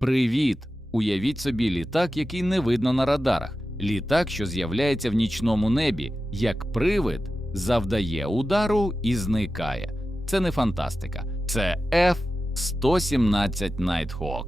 Привіт! Уявіть собі літак, який не видно на радарах. Літак, що з'являється в нічному небі, як привид, завдає удару і зникає. Це не фантастика, це F-117 Nighthawk.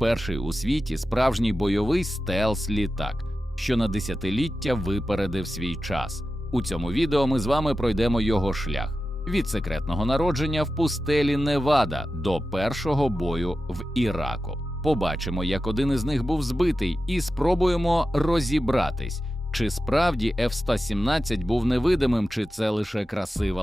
Перший у світі справжній бойовий стелс-літак, що на десятиліття випередив свій час. У цьому відео ми з вами пройдемо його шлях від секретного народження в пустелі Невада до першого бою в Іраку. Побачимо, як один із них був збитий, і спробуємо розібратись, чи справді F-117 був невидимим, чи це лише красива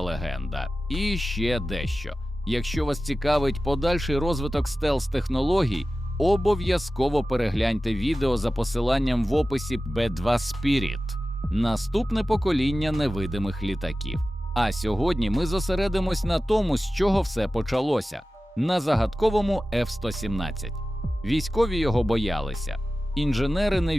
легенда. І ще дещо. Якщо вас цікавить подальший розвиток стелс-технологій, обов'язково перегляньте відео за посиланням в описі B2 Spirit. Наступне покоління невидимих літаків. А сьогодні ми зосередимось на тому, з чого все почалося на загадковому F-117. Військові його боялися. Інженери не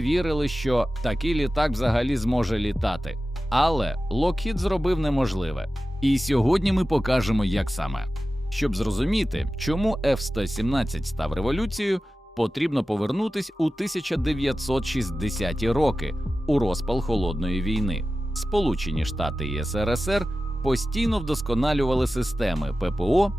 вірили, що такий літак взагалі зможе літати. Але Lockheed зробив неможливе. І сьогодні ми покажемо, як саме. Щоб зрозуміти, чому F-117 став революцією, потрібно повернутись у 1960-ті роки у розпал холодної війни. Сполучені Штати і СРСР постійно вдосконалювали системи ППО,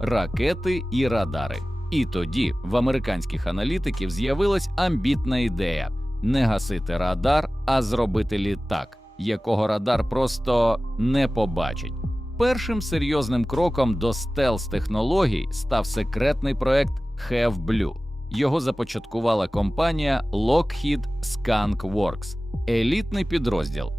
ракети і радари. І тоді в американських аналітиків з'явилась амбітна ідея не гасити радар, а зробити літак, якого радар просто не побачить. Першим серйозним кроком до стелс технологій став секретний проект Have. Його започаткувала компанія Lockheed Skunk Works, елітний підрозділ,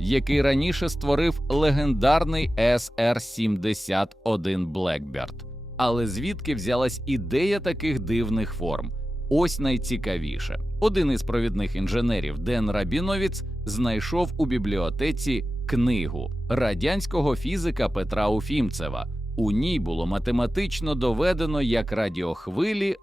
який раніше створив легендарний SR-71 Blackbird. Але звідки взялась ідея таких дивних форм? Ось найцікавіше. Один із провідних інженерів Ден Рабіновіц знайшов у бібліотеці книгу радянського фізика Петра Уфімцева. У ній було математично доведено, як радіохвилі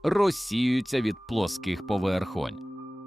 розсіюються від плоских поверхонь.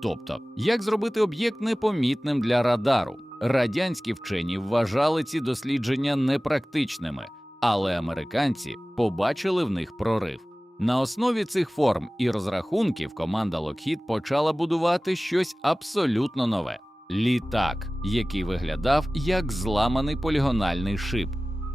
Тобто, як зробити об'єкт непомітним для радару. Радянські вчені вважали ці дослідження непрактичними, але американці побачили в них прорив. На основі цих форм і розрахунків команда Lockheed почала будувати щось абсолютно нове літак, який виглядав як зламаний полігональний шип.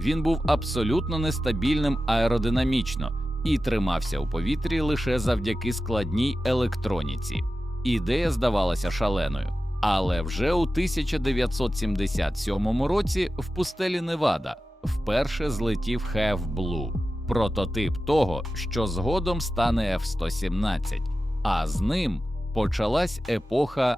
Він був абсолютно нестабільним аеродинамічно і тримався у повітрі лише завдяки складній електроніці. Ідея здавалася шаленою, але вже у 1977 році в пустелі Невада вперше злетів Have Blue, прототип того, що згодом стане F-117, а з ним почалась епоха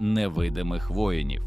невидимих воїнів.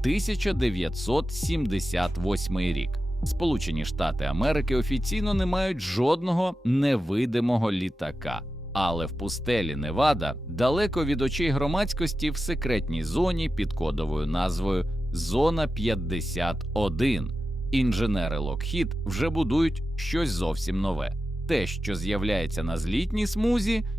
1978 рік. Сполучені Штати Америки офіційно не мають жодного невидимого літака. Але в пустелі Невада, далеко від очей громадськості в секретній зоні під кодовою назвою Зона 51, інженери Lockheed вже будують щось зовсім нове. Те, що з'являється на злітній смузі,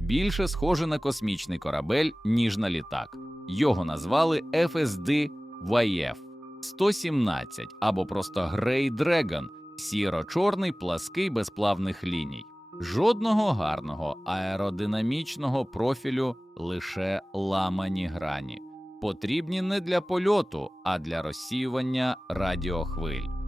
більше схоже на космічний корабель, ніж на літак. Його назвали FSD YF 117 або просто Grey Dragon – сіро-чорний плаский без плавних ліній. Жодного гарного аеродинамічного профілю, лише ламані грані, потрібні не для польоту, а для розсіювання радіохвиль.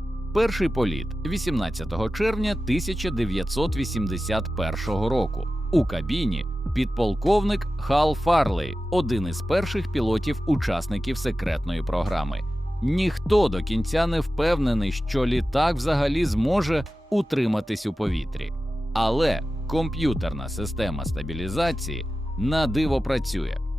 Перший політ 18 червня 1981 року. У кабіні підполковник Хал Фарлей, один із перших пілотів-учасників секретної програми. Ніхто до кінця не впевнений, що літак взагалі зможе утриматись у повітрі. Але комп'ютерна система стабілізації на диво працює.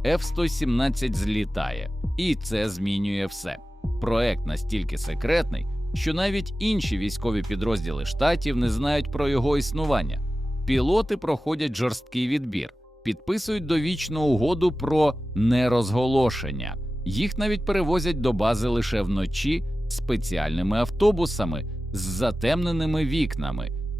F-117 злітає, і це змінює все. Проект настільки секретний, що навіть інші військові підрозділи штатів не знають про його існування. Пілоти проходять жорсткий відбір, підписують довічну угоду про нерозголошення. Їх навіть перевозять до бази лише вночі спеціальними автобусами з затемненими вікнами.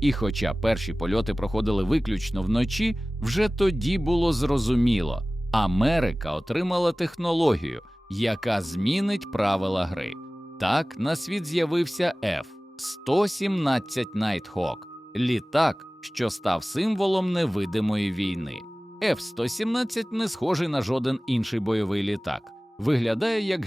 І хоча перші польоти проходили виключно вночі, вже тоді було зрозуміло, Америка отримала технологію, яка змінить правила гри. Так на світ з'явився F-117 Nighthawk – літак, що став символом невидимої війни. F-117 не схожий на жоден інший бойовий літак. Виглядає як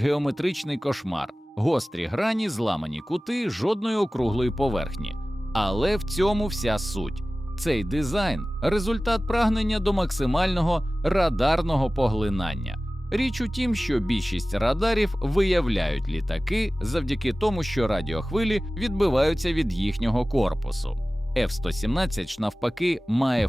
геометричний кошмар, гострі грані, зламані кути, жодної округлої поверхні. Але в цьому вся суть. Цей дизайн результат прагнення до максимального радарного поглинання. Річ у тім, що більшість радарів виявляють літаки завдяки тому, що радіохвилі відбиваються від їхнього корпусу. F-117 ж навпаки має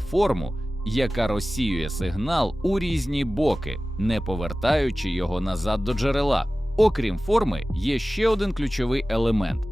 форму, яка розсіює сигнал у різні боки, не повертаючи його назад до джерела. Окрім форми, є ще один ключовий елемент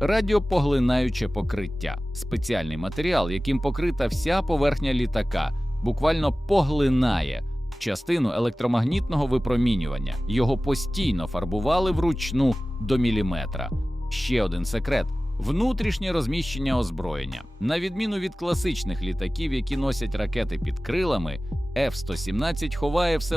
радіопоглинаюче покриття, спеціальний матеріал, яким покрита вся поверхня літака, буквально поглинає частину електромагнітного випромінювання. Його постійно фарбували вручну до міліметра. Ще один секрет. Внутрішнє розміщення озброєння, на відміну від класичних літаків, які носять ракети під крилами, F-117 ховає все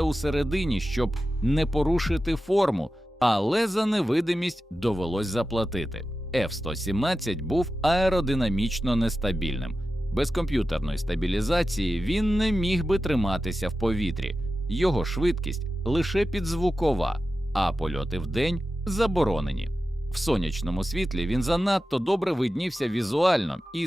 усередині, щоб не порушити форму, але за невидимість довелось заплатити. F-117 був аеродинамічно нестабільним. Без комп'ютерної стабілізації він не міг би триматися в повітрі, його швидкість лише підзвукова, а польоти вдень заборонені. В сонячному світлі він занадто добре виднівся візуально, і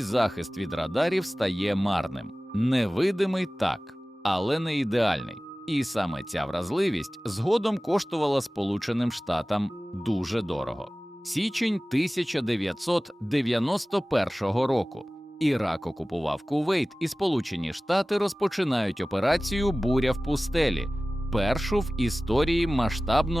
захист від радарів стає марним. Невидимий так, але не ідеальний. І саме ця вразливість згодом коштувала Сполученим Штатам дуже дорого. Січень 1991 року. Ірак окупував Кувейт, і Сполучені Штати розпочинають операцію Буря в пустелі, першу в історії масштабну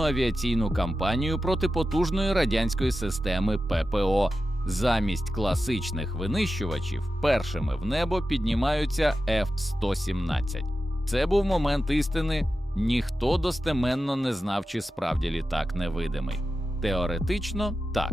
авіаційну кампанію проти потужної радянської системи ППО. Замість класичних винищувачів першими в небо піднімаються F-117. Це був момент істини. Ніхто достеменно не знав, чи справді літак невидимий. Теоретично так,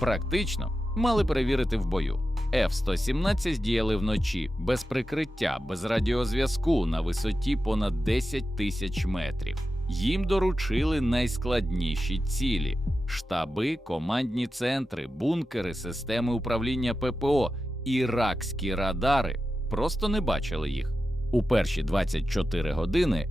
практично мали перевірити в бою. F-117 діяли вночі без прикриття, без радіозв'язку на висоті понад 10 тисяч метрів. Їм доручили найскладніші цілі: штаби, командні центри, бункери, системи управління ППО, іракські радари просто не бачили їх. У перші 24 години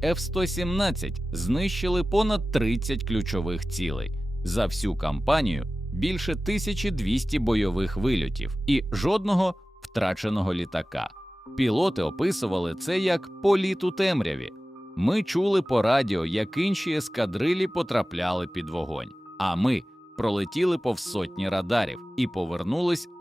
F-117 знищили понад 30 ключових цілей. За всю кампанію більше 1200 бойових вильотів і жодного втраченого літака. Пілоти описували це як політ у темряві. Ми чули по радіо, як інші ескадрилі потрапляли під вогонь, а ми пролетіли повз сотні радарів і повернулись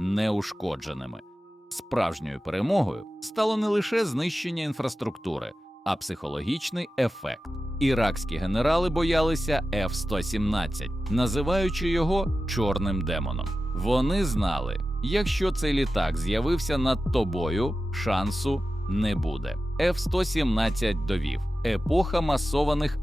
неушкодженими. Справжньою перемогою стало не лише знищення інфраструктури, а психологічний ефект. Іракські генерали боялися F-117, називаючи його чорним демоном. Вони знали, якщо цей літак з'явився над тобою, шансу не буде. F-117 довів. Епоха масованих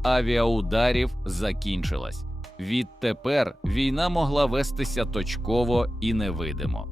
авіаударів закінчилась. Відтепер війна могла вестися точково і невидимо.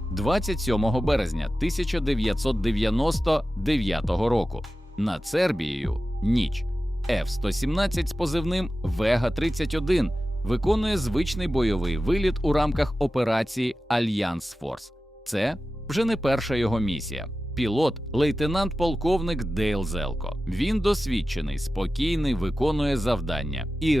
27 березня 1999 року над Сербією ніч F-117 з позивним Вега 31 виконує звичний бойовий виліт у рамках операції Альянс Форс. Це вже не перша його місія. Пілот, лейтенант полковник Дейл Зелко. Він досвідчений, спокійний, виконує завдання, і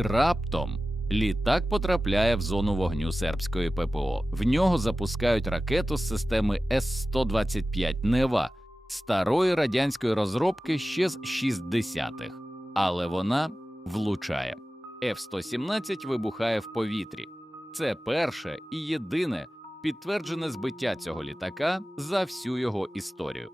раптом літак потрапляє в зону вогню сербської ППО. В нього запускають ракету з системи С-125 Нева старої радянської розробки ще з 60-х, але вона влучає. F-117 вибухає в повітрі. Це перше і єдине підтверджене збиття цього літака за всю його історію.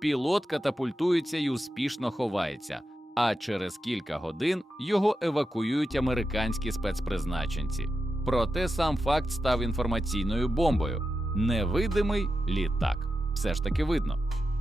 Пілот катапультується і успішно ховається, а через кілька годин його евакуюють американські спецпризначенці. Проте сам факт став інформаційною бомбою. Невидимий літак. Все ж таки видно.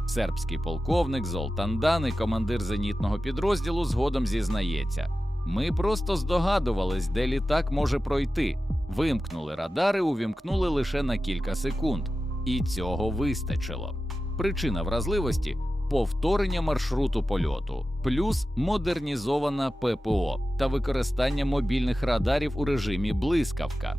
Сербський полковник Золтан Даний, командир зенітного підрозділу, згодом зізнається: ми просто здогадувались, де літак може пройти. Вимкнули радари, увімкнули лише на кілька секунд, і цього вистачило. Причина вразливості повторення маршруту польоту, плюс модернізована ППО та використання мобільних радарів у режимі блискавка.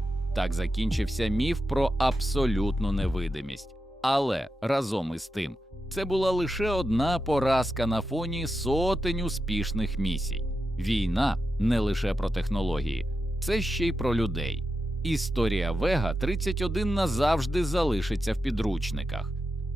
Так закінчився міф про абсолютну невидимість. Але разом із тим Це була лише одна поразка на фоні сотень успішних місій. Війна не лише про технології, це ще й про людей. Історія Вега 31 назавжди залишиться в підручниках.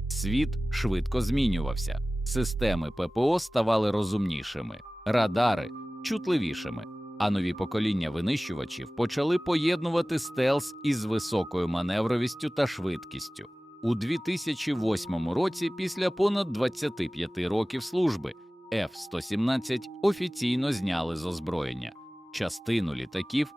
Світ швидко змінювався, системи ППО ставали розумнішими, радари чутливішими, а нові покоління винищувачів почали поєднувати стелс із високою маневровістю та швидкістю. У 2008 році, після понад 25 років служби, F-117 офіційно зняли з озброєння. Частину літаків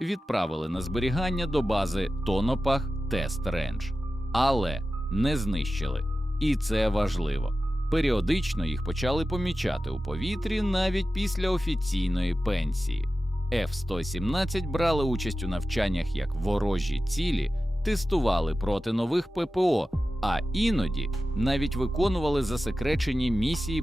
відправили на зберігання до бази Тонопах Тест Рендж, але не знищили. І це важливо. Періодично їх почали помічати у повітрі навіть після офіційної пенсії. F-117 брали участь у навчаннях як ворожі цілі, тестували проти нових ППО, а іноді навіть виконували засекречені місії,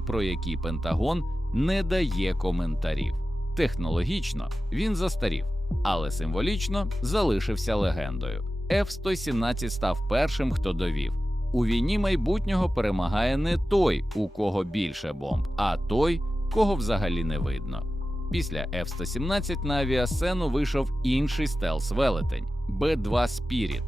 про які Пентагон не дає коментарів. Технологічно він застарів, але символічно залишився легендою. F-117 став першим, хто довів. У війні майбутнього перемагає не той, у кого більше бомб, а той, кого взагалі не видно. Після F-117 на авіасцену вийшов інший стелс-велетень B-2 Spirit.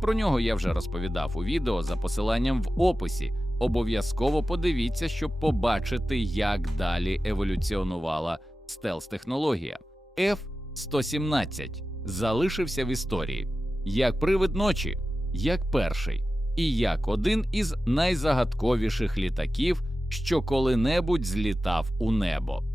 Про нього я вже розповідав у відео за посиланням в описі. Обов'язково подивіться, щоб побачити, як далі еволюціонувала стелс-технологія. F-117 залишився в історії як привид ночі, як перший і як один із найзагадковіших літаків, що коли-небудь злітав у небо.